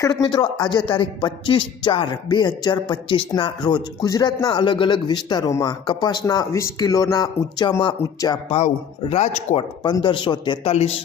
ખેડૂત મિત્રો, આજે તારીખ પચીસ ચાર બે હજાર પચીસના રોજ ગુજરાતના અલગ અલગ વિસ્તારોમાં કપાસના વીસ કિલોના ઊંચામાં ઊંચા ભાવ, રાજકોટ પંદરસો તેતાલીસ,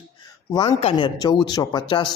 વાંકાનેર ચૌદસો પચાસ,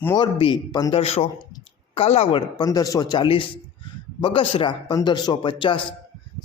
મોરબી પંદરસો, કાલાવડ પંદરસો ચાલીસ, બગસરા પંદરસો પચાસ,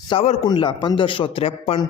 સાવરકુંડલા પંદરસો ત્રેપન,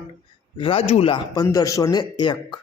રાજુલા પંદરસો ને એક.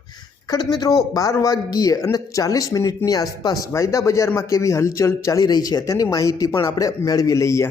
ખેડૂત મિત્રો, બાર વાગ્યે અને ચાલીસ મિનિટની આસપાસ વાયદા બજારમાં કેવી હલચલ ચાલી રહી છે તેની માહિતી પણ આપણે મેળવી લઈએ.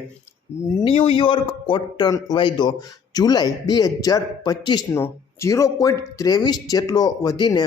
ન્યૂયોર્ક કોટન વાયદો, જુલાઈ બે હજાર પચીસનો ઝીરો પોઈન્ટ ત્રેવીસ જેટલો વધીને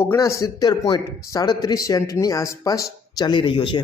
ઓગણસિત્તેર પોઈન્ટ સાડત્રીસ સેન્ટની આસપાસ ચાલી રહ્યો છે.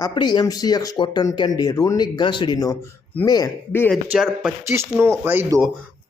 આપણી એમસીએક્સ કોટન કેન્ડી રૂની ગાંસડીનો મે બે હજાર પચીસનો વાયદો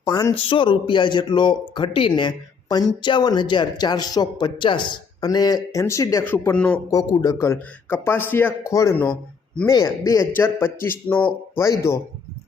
પાંચસો રૂપિયા જેટલો ઘટીને પંચાવન હજાર ચારસો પચાસ અને એનસીડેક્સ ઉપરનો કોકુ ડકલ. કપાસિયા ખોળનો મે બે હજાર પચીસનો વાયદો.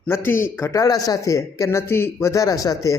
નથી ઘટાડા સાથે કે નથી વધારા સાથે.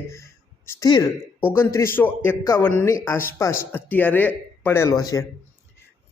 સ્થિર ઓગણત્રીસો એકાવનની આસપાસ અત્યારે પડેલો છે.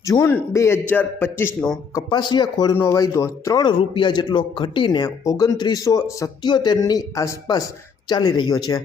જૂન બે હજાર પચીસનો કપાસિયા ખોળનો વાયદો ત્રણ રૂપિયા જેટલો ઘટીને ઓગણત્રીસો સત્યોતેરની આસપાસ ચાલી રહ્યો છે.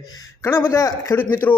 ઘણા બધા ખેડૂત મિત્રો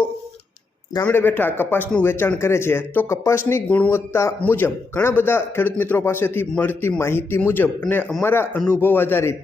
ગામડે બેઠા કપાસનું વેચાણ કરે છે, તો કપાસની ગુણવત્તા મુજબ ઘણા બધા ખેડૂત મિત્રો પાસેથી મળતી માહિતી મુજબ અને અમારા અનુભવ આધારિત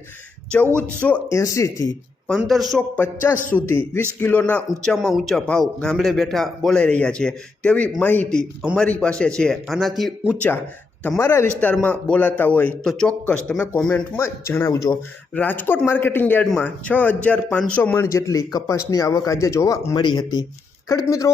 ચૌદસો એંસીથી પંદરસો પચાસ સુધી વીસ કિલોના ઊંચામાં ઊંચા ભાવ ગામડે બેઠા બોલાઈ રહ્યા છે. તેવી માહિતી અમારી પાસે છે. આનાથી ઊંચા તમારા વિસ્તારમાં બોલાતા હોય તો ચોક્કસ તમે કોમેન્ટમાં જણાવજો. રાજકોટ માર્કેટિંગ યાર્ડમાં છ હજાર પાંચસો મણ જેટલી કપાસની આવક આજે જોવા મળી હતી. ખેડૂત મિત્રો,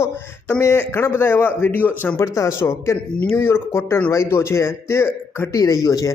તમે ઘણા બધા એવા વીડિયો સાંભળતા હશો કે ન્યૂયોર્ક કોટન વાયદો છે તે ઘટી રહ્યો છે.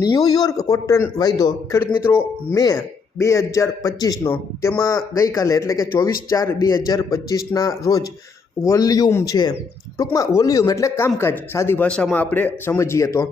ન્યૂયોર્ક કોટન વાયદો, ખેડૂત મિત્રો, મે બે હજાર પચીસનો, તેમાં ગઈકાલે એટલે કે ચોવીસ ચાર બે હજાર પચીસના રોજ વોલ્યુમ છે. ટૂંકમાં વોલ્યુમ એટલે કામકાજ, સાદી ભાષામાં આપણે સમજીએ તો.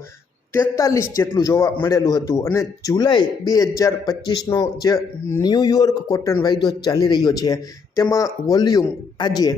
તેતાલીસ જેટલું જોવા મળેલું હતું અને જુલાઈ બે હજાર પચીસનો જે ન્યૂયોર્ક કોટન વાયદો ચાલી રહ્યો છે, તેમાં વોલ્યુમ આજે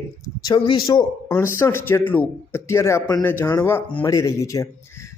છવ્વીસો અડસઠ જેટલું અત્યારે આપણને જાણવા મળી રહ્યું છે.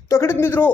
તો ખેડૂત મિત્રો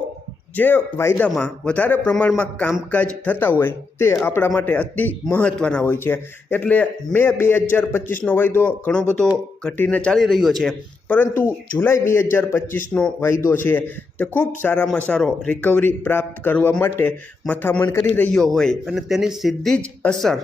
જે વાયદામાં વધારે પ્રમાણમાં કામકાજ થતા હોય તે આપણા માટે અતિ મહત્ત્વના હોય છે. એટલે મે બે હજાર પચીસનો વાયદો ઘણો બધો ઘટીને ચાલી રહ્યો છે. પરંતુ જુલાઈ બે હજાર પચીસનો વાયદો છે તે ખૂબ સારામાં સારો રિકવરી પ્રાપ્ત કરવા માટે મથામણ કરી રહ્યો હોય અને તેની સીધી જ અસર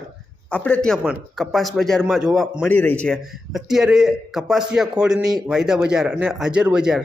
આપણે ત્યાં પણ કપાસ બજારમાં જોવા મળી રહી છે. અત્યારે કપાસિયા ખોળની વાયદા બજાર અને હાજર બજાર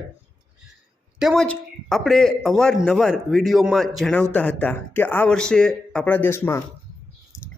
તેમજ આપણે અવારનવાર વિડીયોમાં જણાવતા હતા કે આ વર્ષે આપણા દેશમાં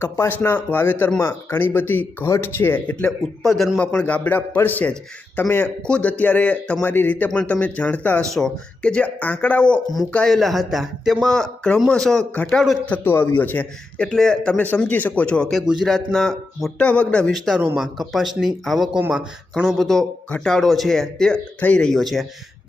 કપાસના વાવેતરમાં ઘણી બધી ઘટ છે એટલે ઉત્પાદનમાં પણ ગાબડા પડશે જ. તમે ખુદ અત્યારે તમારી રીતે પણ તમે જાણતા હશો કે જે આંકડાઓ મુકાયેલા હતા તેમાં ક્રમશઃ ઘટાડો જ થતો આવ્યો છે. એટલે તમે સમજી શકો છો કે ગુજરાતના મોટાભાગના વિસ્તારોમાં કપાસની આવકોમાં ઘણો બધો ઘટાડો છે તે થઈ રહ્યો છે.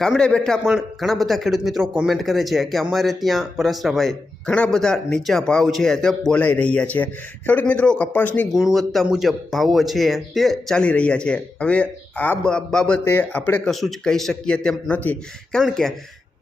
ગામડે બેઠા પણ ઘણા બધા ખેડૂત મિત્રો કોમેન્ટ કરે છે કે અમારે ત્યાં પરસરાભાઈ ઘણા બધા નીચા ભાવ છે તે બોલાઈ રહ્યા છે. ખેડૂત મિત્રો, કપાસની ગુણવત્તા મુજબ ભાવો છે તે ચાલી રહ્યા છે. હવે આ બાબતે આપણે કશું જ કહી શકીએ તેમ નથી. કારણ કે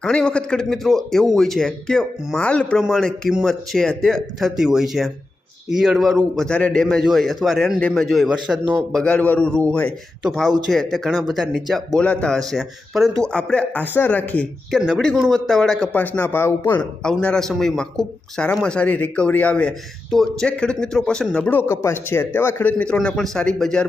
ઘણી વખત ખેડૂત મિત્રો એવું હોય છે કે માલ પ્રમાણે કિંમત છે તે થતી હોય છે. ઈયળવાળું વધારે ડેમેજ હોય અથવા રેન ડેમેજ હોય, વરસાદનો બગાડવાળું રૂ હોય, તો ભાવ છે તે ઘણા બધા નીચા બોલાતા હશે. પરંતુ આપણે આશા રાખી કે નબળી ગુણવત્તાવાળા કપાસના ભાવ પણ આવનારા સમયમાં ખૂબ સારામાં સારી રિકવરી આવે. તો જે ખેડૂત મિત્રો પાસે નબળો કપાસ છે, તેવા ખેડૂત મિત્રોને પણ સારી બજાર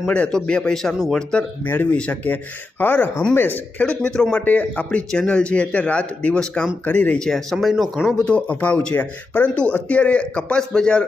મળે તો બે પૈસાનું વળતર મેળવી શકે. હર હંમેશ ખેડૂત મિત્રો માટે આપણી ચેનલ છે તે રાત દિવસ કામ કરી રહી છે. સમયનો ઘણો બધો અભાવ છે. પરંતુ અત્યારે કપાસ બજાર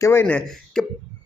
કહેવાય ને કે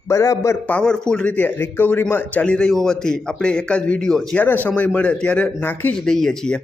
બરાબર પાવરફુલ રીતે રિકવરીમાં ચાલી રહી હોવાથી આપણે એકાદ વીડિયો જ્યારે સમય મળે ત્યારે નાખી જ દઈએ છીએ.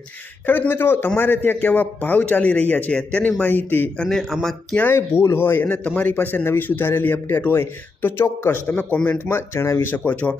ખેડૂત મિત્રો, તમારે ત્યાં કેવા ભાવ ચાલી રહ્યા છે તેની માહિતી અને આમાં ક્યાંય ભૂલ હોય અને તમારી પાસે નવી સુધારેલી અપડેટ હોય તો ચોક્કસ તમે કોમેન્ટમાં જણાવી શકો છો.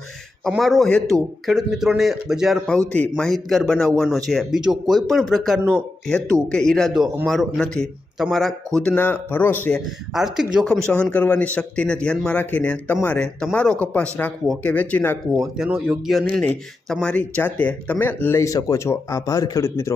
અમારો હેતુ ખેડૂત મિત્રોને બજાર ભાવથી માહિતગાર બનાવવાનો છે. બીજો કોઈ પણ પ્રકારનો હેતુ કે ઈરાદો અમારો નથી. તમારા ખુદના ભરોસે આર્થિક જોખમ સહન કરવાની શક્તિને ધ્યાનમાં રાખીને તમારે તમારો કપાસ રાખવો કે વેચી નાખવો તેનો યોગ્ય નિર્ણય તમારી જાતે તમે લઈ શકો છો. આભાર ખેડૂત મિત્રો.